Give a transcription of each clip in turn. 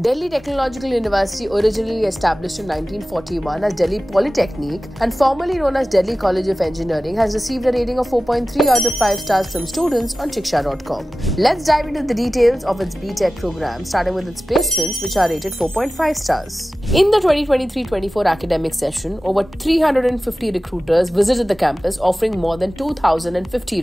Delhi Technological University, originally established in 1941 as Delhi Polytechnic and formerly known as Delhi College of Engineering, has received a rating of 4.3 out of 5 stars from students on Shiksha.com. Let's dive into the details of its BTech program, starting with its placements, which are rated 4.5 stars. In the 2023 24 academic session, over 350 recruiters visited the campus, offering more than 2,050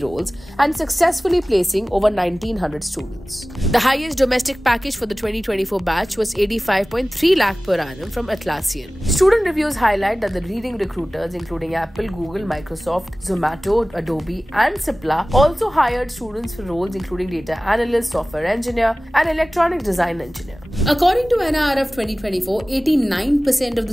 roles and successfully placing over 1,900 students. The highest domestic package for the 2024 batch batch was 85.3 lakh per annum from Atlassian. Student reviews highlight that the leading recruiters, including Apple, Google, Microsoft, Zomato, Adobe, and Cipla, also hired students for roles including data analyst, software engineer, and electronic design engineer. According to NIRF 2024, 89% of the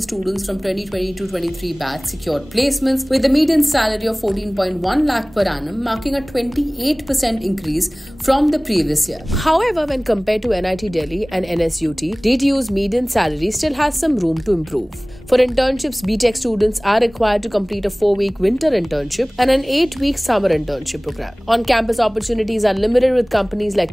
students from 2022-23 batch secured placements with a median salary of 14.1 lakh per annum, marking a 28% increase from the previous year. However, when compared to NIT Delhi and NSUT, DTU's median salary still has some room to improve. For internships, BTech students are required to complete a four week winter internship and an eight week summer internship program. On campus opportunities are limited with companies like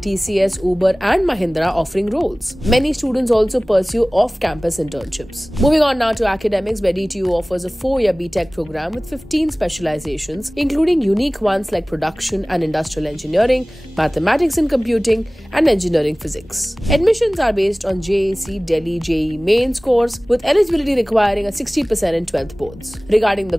TCS, Uber, and Mahindra offering roles. Many students also pursue off campus internships. Moving on now to academics, where DTU offers a four year BTech program with 15 specializations, including unique ones like production and industrial engineering, mathematics and computing, and engineering physics. Admissions are based on JAC Delhi JEE main scores with eligibility requiring a 60% in 12th boards. Regarding the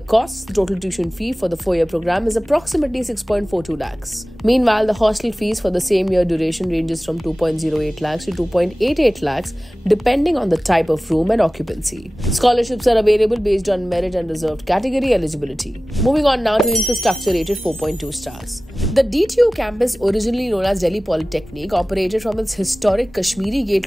costs, the total tuition fee for the four-year program is approximately 6.42 lakhs. Meanwhile, the hostel fees for the same year duration ranges from 2.08 lakhs to 2.88 lakhs depending on the type of room and occupancy. Scholarships are available based on merit and reserved category eligibility. Moving on now to infrastructure rated 4.2 stars. The DTU campus, originally known as Delhi Polytechnic, operated from its historic Kashmiri Gate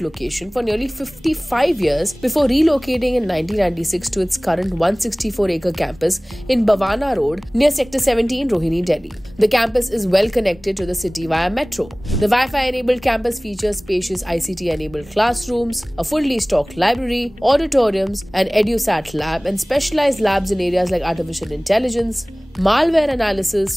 location for nearly 55 years before relocating in 1996 to its current 164 acre campus in Bawana Road near Sector 17, Rohini, Delhi. The campus is well connected to the city via metro. The Wi Fi enabled campus features spacious ICT enabled classrooms, a fully stocked library, auditoriums, an EduSat lab, and specialized labs in areas like artificial intelligence, malware analysis,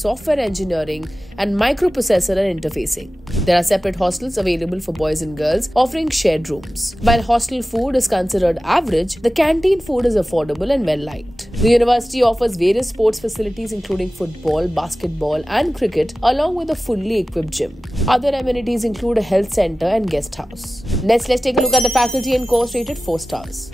software engineering, and microprocessor and interfacing. There are separate hostels available for boys and girls, offering shared rooms. While hostel food is considered average, the canteen food is affordable and well liked. The university offers various sports facilities including football, basketball, and cricket, along with a fully equipped gym. Other amenities include a health center and guest house. Next, let's take a look at the faculty and course rated 4 stars.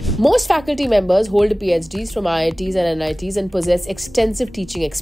Most faculty members hold PhDs from IITs and NITs and possess extensive teaching experience.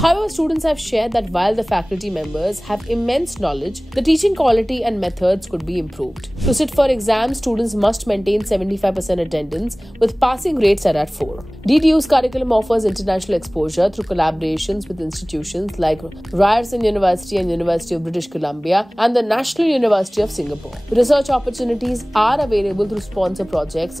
However, students have shared that while the faculty members have immense knowledge, the teaching quality and methods could be improved. To sit for exams, students must maintain 75% attendance with passing rates at 4. DTU's curriculum offers international exposure through collaborations with institutions like Ryerson University and University of British Columbia and the National University of Singapore. Research opportunities are available through sponsor projects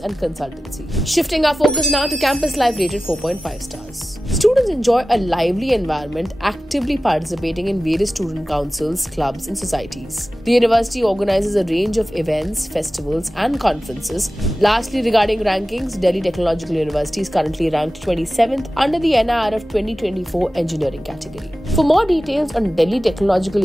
and consultancy. Shifting our focus now to campus life rated 4.5 stars. Students enjoy a lively environment, actively participating in various student councils, clubs, and societies. The university organizes a range of events, festivals, and conferences. Lastly, regarding rankings, Delhi Technological University is currently ranked 27th under the NIRF 2024 engineering category. For more details on Delhi Technological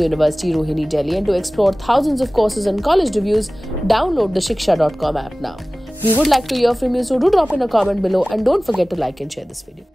University, Rohini, Delhi, and to explore thousands of courses and college reviews, download the Shiksha.com app now. We would like to hear from you, so do drop in a comment below and don't forget to like and share this video.